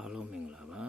အားလုံးမင်္ဂလာပါ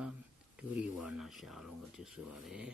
ဒုရီဝါနာရှာအားလုံးကိုကျေးဇူးပါတယ်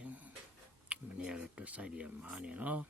မနေ့ကလည်းတွက်ဆိုင်ရမှာနေနော်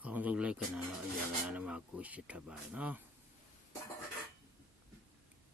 ကောင်းဆုံးလိုက်ကနာတော့အရာကနာမှာကိုရှိထပ်ပါတယ်နော်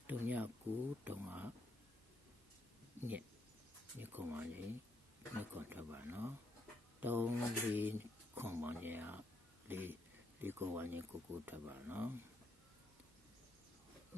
တုံညကူတုံကညက်ညက်ကုန်ပါကြီးညက်ကုန်ထပ်ပါနော်တုံးလေးခွန်ပါကြီးကလေးလေးကိုဝါကြီးကိုကိုထပ်ပါနော်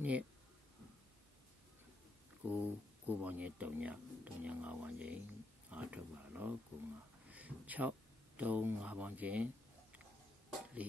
ညက် ကိုကိုပေါင်းရဲ့တုံညတုံည၅ပေါင်းချင်းအားထုတ်ပါတော့ကိုငါ6တုံ၅ပေါင်းချင်း၄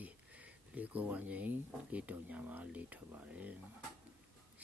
၄ကိုပေါင်းချင်း၄တုံညမှာ၄ထုတ်ပါတယ်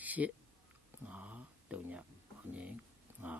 8 5တုံညပေါင်းချင်း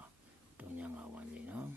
5တုံည၅ပေါင်းချင်းနော်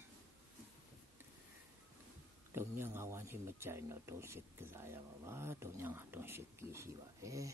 တုံည၅ပေါင်းချင်းမကြိုက်တော့တုံး8ကစားရပါပါတုံည၅တုံး8ကြီးရှိပါတယ်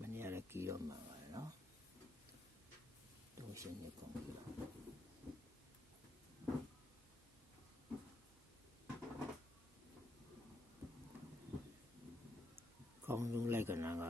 မနေ့ကလည်းကြီးတော့မှန်ပါ တယ်နော်တုံးရှင်းနေကုန်ပြီလားကောင်းဆုံးလိုက်ကနာက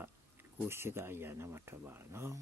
ကိုရှိကအရာနဲ့မှထွက်ပါတော့နော်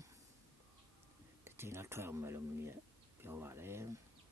တချိန်တော့ထွက်အောင်မယ်လို့မနေ့ကပြောပါတယ်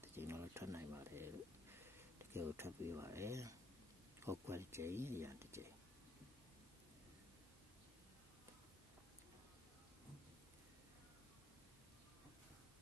တချိန်တော့ထွက်နိုင်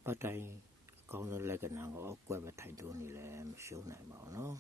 ပါတယ်လို့တကယ်ကိုထွက်ပြီးပါတယ်ဟောကွက်ချိန်အရာတစ်ချိန်ပတ်တိုင်းကောင်းတဲ့လက္ခဏာကိုအကွက်ပဲထိုင်တိုးနေလဲမရှုံးနိုင်ပါဘူးနော်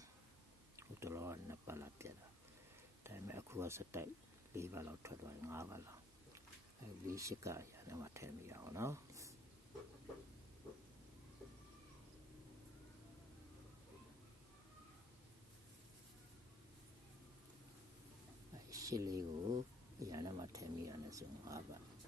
ဟိုတော့ကနှစ်ပတ်လာပြတ်တာဒါပေမဲ့အခုကစတိုက်၄ပတ်လောက်ထွက်သွားတယ်၅ပတ်လောက်အဲဒီရှိကအရာနဲ့မှထဲမိရအောင်နော်အဲရှစ်လေးကိုအရာနဲ့မှထဲမိရတယ်ဆို၅ပတ်ထားလိုက်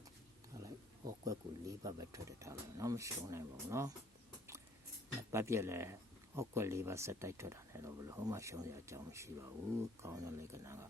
ဟောကွက်ကို၄ပတ်ပဲထွက်တယ်ထားလိုက်နော်မရှုံးနိုင်ပါဘူးနော်နှစ်ပတ်ပြက်လဲဟောကွက်၄ပတ်စက်တိုက်ထွက်တာလည်းတော့ဘယ်လို့မှရှုံးရအကြောင်းမရှိပါဘူးကောင်းတဲ့လက်ကနာက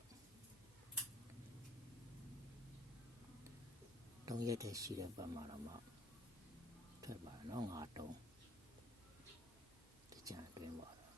တုံးရက်တည်းရှိတဲ့ပတ်မှာတော့မှထွက်ပါနော်ငါတုံးတကြံအတွင်းပါတော့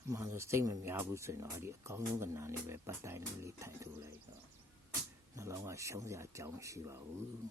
အ မှန်ဆိုစိတ်မများဘူးဆိုရင်တော့ဒီအကောင်းဆုံးကဏ္ဍလေးပဲပတ်တိုင်းလေးလေးထိုင်ထုတ်လိုက်တော့နှလုံးကရှုံးစရာအကြောင်းမရှိပါဘူး။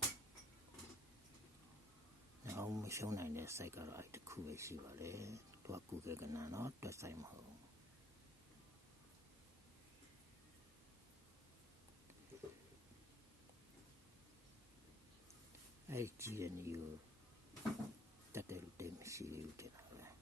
နောက်မရှုံးနိုင်တဲ့စိတ်ကတော့အဲ့တစ်ခုပဲရှိပါလေ။သူကကုကေကဏ္ဍနော်တွက်ဆိုင်မဟုတ်ဘူး။အဲ့ကြည့်ရနေကိုတက်တယ်လို့တိတ်မရှိဘူးတဲ့လားပဲ။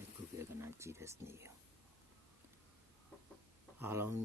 အခုပြက နာကြည့်တဲ့စနေရအားလုံး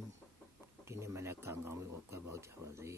ဒီနေ့မနေ့ကံကောင်းပြီးတော့ကြွယ်ပေါက်ကြပါစေ